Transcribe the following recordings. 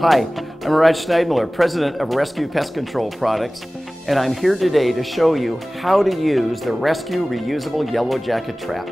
Hi, I'm Rod Schneidmiller, President of Rescue Pest Control Products, and I'm here today to show you how to use the Rescue Reusable Yellow Jacket Trap.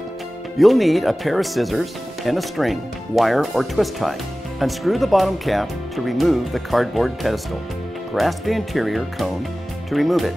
You'll need a pair of scissors and a string, wire or twist tie. Unscrew the bottom cap to remove the cardboard pedestal. Grasp the interior cone to remove it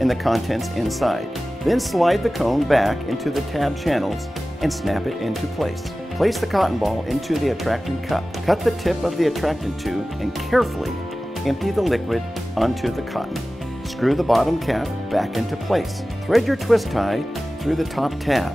and the contents inside. Then slide the cone back into the tab channels and snap it into place. Place the cotton ball into the attractant cup. Cut the tip of the attractant tube and carefully empty the liquid onto the cotton. Screw the bottom cap back into place. Thread your twist tie through the top tab.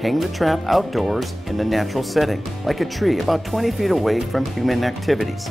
Hang the trap outdoors in the natural setting, like a tree about 20 feet away from human activities,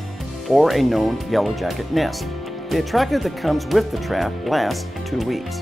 or a known yellow jacket nest. The attractant that comes with the trap lasts two weeks.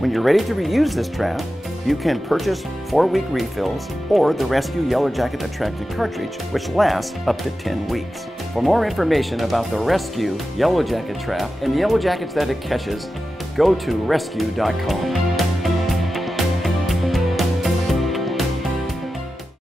When you're ready to reuse this trap, you can purchase four-week refills or the Rescue Yellow Jacket Attractant Cartridge, which lasts up to 10 weeks. For more information about the Rescue Yellow Jacket Trap and the yellow jackets that it catches, go to rescue.com.